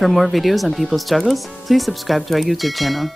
For more videos on people's struggles, please subscribe to our YouTube channel.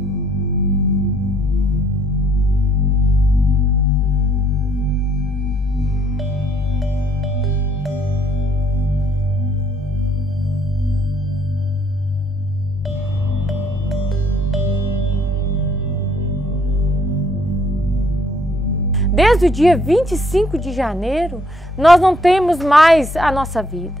Desde o dia 25 de janeiro, nós não temos mais a nossa vida.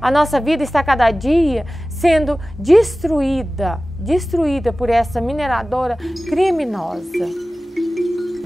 A nossa vida está cada dia sendo destruída, destruída por essa mineradora criminosa.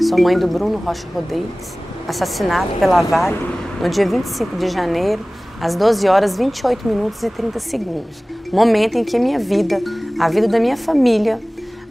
Sou mãe do Bruno Rocha Rodrigues, assassinado pela Vale no dia 25 de janeiro, às 12 horas 28 minutos e 30 segundos. Momento em que minha vida, a vida da minha família,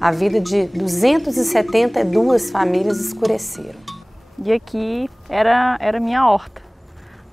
a vida de 272 famílias escureceram. E aqui era, era minha horta,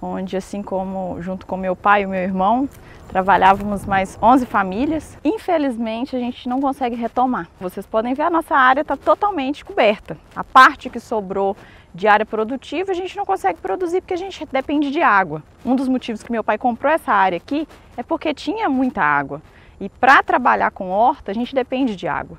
onde assim como junto com meu pai e meu irmão, trabalhávamos mais 11 famílias. Infelizmente a gente não consegue retomar. Vocês podem ver a nossa área está totalmente coberta. A parte que sobrou de área produtiva a gente não consegue produzir porque a gente depende de água. Um dos motivos que meu pai comprou essa área aqui é porque tinha muita água. E para trabalhar com horta a gente depende de água.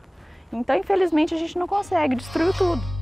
Então infelizmente a gente não consegue, destruiu tudo.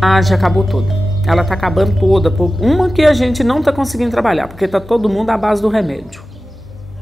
Ah, já acabou toda. Ela está acabando toda. Uma que a gente não está conseguindo trabalhar, porque está todo mundo à base do remédio.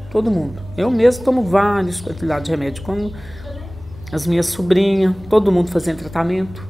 Todo mundo. Eu mesmo tomo vários quantidades de remédio. Quando as minhas sobrinhas, todo mundo fazendo tratamento.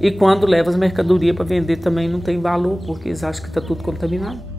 E quando leva as mercadorias para vender também não tem valor, porque eles acham que está tudo contaminado.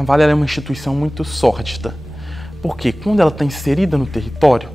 A Vale é uma instituição muito sórdida, porque quando ela está inserida no território,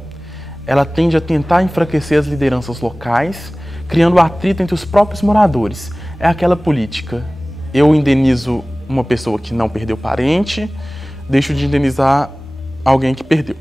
ela tende a tentar enfraquecer as lideranças locais, criando atrito entre os próprios moradores. É aquela política, eu indenizo uma pessoa que não perdeu parente, deixo de indenizar alguém que perdeu.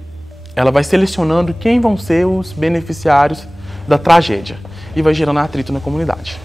Ela vai selecionando quem vão ser os beneficiários da tragédia e vai gerando atrito na comunidade.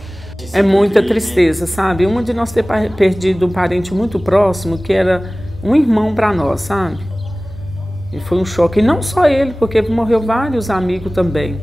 É muita tristeza, sabe? Uma de nós ter perdido um parente muito próximo, que era um irmão para nós, sabe? E foi um choque. E não só ele, porque morreu vários amigos também.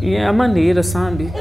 E é a maneira, sabe?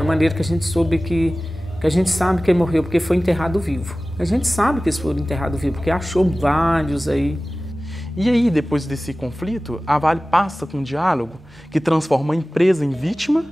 A maneira que a gente soube que, que a gente sabe que ele morreu porque foi enterrado vivo. A gente sabe que eles foram enterrados vivos, porque achou vários aí. E aí, depois desse conflito, a Vale passa com um diálogo que transforma a empresa em vítima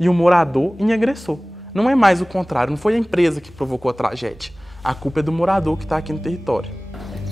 e o morador em agressor. Não é mais o contrário, não foi a empresa que provocou a tragédia. A culpa é do morador que está aqui no território.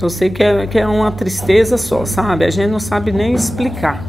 Eu sei que é, que é uma tristeza só, sabe? A gente não sabe nem explicar.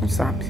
Não sabe.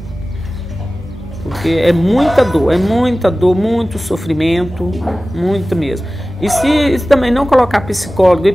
Porque é muita dor, é muita dor, muito sofrimento, muito mesmo. E se, se também não colocar psicólogo e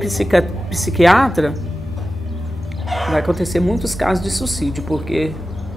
psiquiatra, vai acontecer muitos casos de suicídio, porque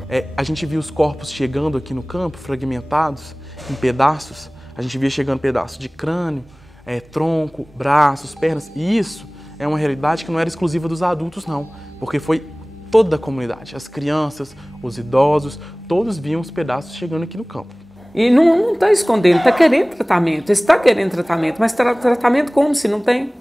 é, a gente viu os corpos chegando aqui no campo, fragmentados em pedaços. A gente via chegando pedaços de crânio, é, tronco, braços, pernas. E isso é uma realidade que não era exclusiva dos adultos, não, porque foi toda a comunidade. As crianças, os idosos, todos viam os pedaços chegando aqui no campo. E não está escondendo, está querendo tratamento, está querendo tratamento, mas tra tratamento como se não tem?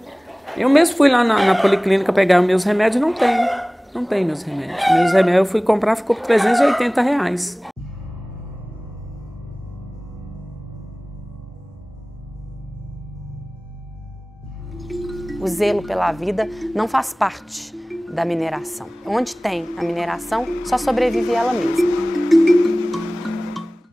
Eu mesmo fui lá na, na policlínica pegar meus remédios e não tem. Não tem meus remédios. Meus remédios eu fui comprar, ficou por 380 reais. O zelo pela vida não faz parte da mineração. Onde tem a mineração, só sobrevive ela mesma.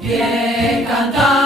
Bien cantar.